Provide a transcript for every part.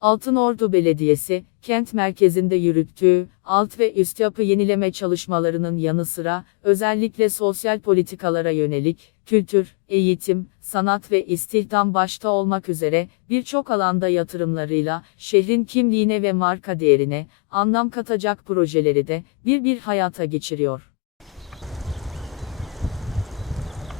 Altınordu Belediyesi, kent merkezinde yürüttüğü alt ve üst yapı yenileme çalışmalarının yanı sıra, özellikle sosyal politikalara yönelik, kültür, eğitim, sanat ve istihdam başta olmak üzere, birçok alanda yatırımlarıyla, şehrin kimliğine ve marka değerine, anlam katacak projeleri de, bir bir hayata geçiriyor.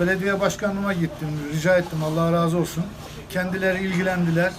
Belediye başkanıma gittim, rica ettim Allah razı olsun. Kendileri ilgilendiler.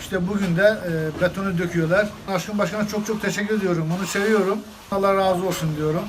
İşte bugün de e, betonu döküyorlar. Aşkın Başkan'a çok çok teşekkür ediyorum. Onu seviyorum. Allah razı olsun diyorum.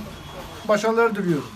Başarılar diliyorum.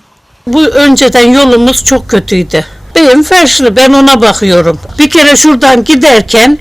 Bu önceden yolumuz çok kötüydü. Benim ferşli ben ona bakıyorum. Bir kere şuradan giderken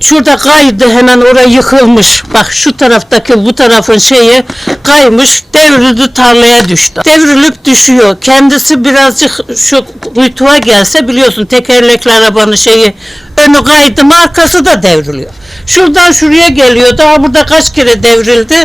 şurada kaydı hemen oraya yıkılmış. Bak şu taraftaki bu tarafın şeyi kaymış devrildi tarlaya düştü. Devrilip düşüyor. Kendisi birazcık şu kuytuğa gelse biliyorsun tekerlekli arabanın şeyi önü kaydı mı arkası da devriliyor. Şuradan şuraya geliyor. Daha burada kaç kere devrildi.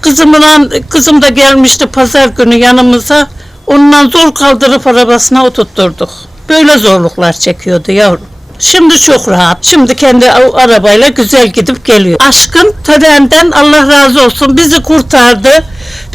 Kızımla, kızım da gelmişti pazar günü yanımıza. Ondan zor kaldırıp arabasına oturtturduk. Böyle zorluklar çekiyordu yavrum. Şimdi çok rahat. Şimdi kendi arabayla güzel gidip geliyor. Aşkın törenden Allah razı olsun bizi kurtardı.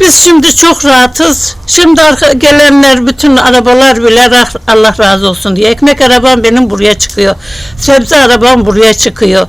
Biz şimdi çok rahatız. Şimdi arka, gelenler bütün arabalar bile Allah razı olsun diye. Ekmek arabam benim buraya çıkıyor. Sebze arabam buraya çıkıyor.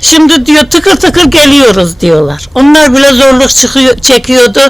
Şimdi diyor tıkır tıkır geliyoruz diyorlar. Onlar bile zorluk çıkıyor, çekiyordu.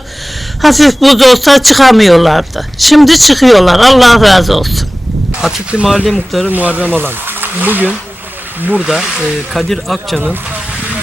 Hafif buz olsa çıkamıyorlardı. Şimdi çıkıyorlar. Allah razı olsun. Atikli Mahalle Muhtarı Muharrem Alan. Bugün burada e, Kadir Akça'nın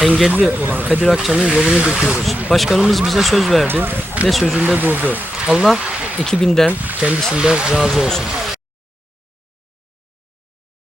engelli olan Kadir Akça'nın yolunu döküyoruz. Başkanımız bize söz verdi ve sözünde durdu. Allah ekibinden kendisinden razı olsun.